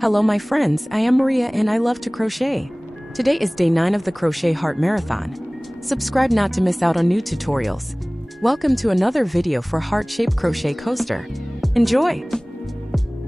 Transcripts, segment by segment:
Hello my friends, I am Maria and I love to crochet. Today is day 9 of the Crochet Heart Marathon. Subscribe not to miss out on new tutorials. Welcome to another video for heart-shaped crochet coaster. Enjoy!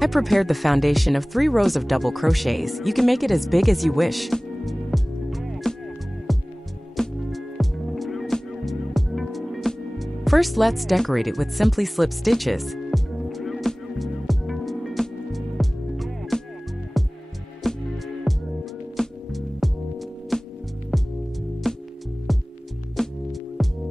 I prepared the foundation of 3 rows of double crochets. You can make it as big as you wish. First let's decorate it with simply slip stitches.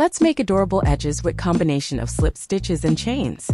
Let's make adorable edges with combination of slip stitches and chains.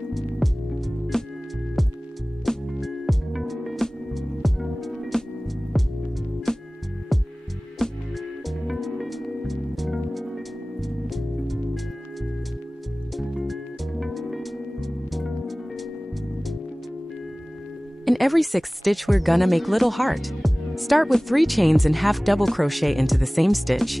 In every sixth stitch, we're gonna make little heart. Start with three chains and half double crochet into the same stitch.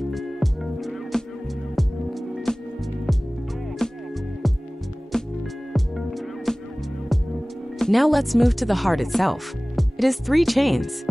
Now let's move to the heart itself. It is three chains,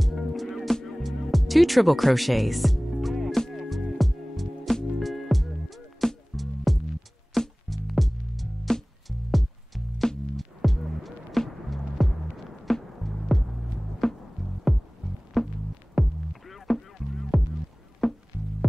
two triple crochets,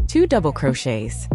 two double crochets.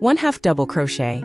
One half double crochet.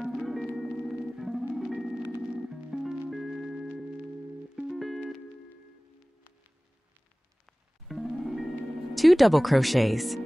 Two double crochets.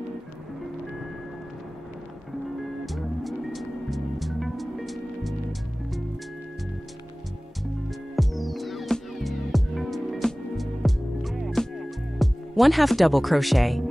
One half double crochet.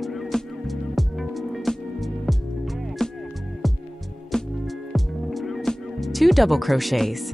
Two double crochets.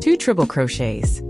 Two triple crochets.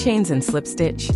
Chains and slip stitch.